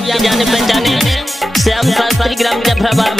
जाने पहचाने श्याम शास्त्री ग्राम जफराबाद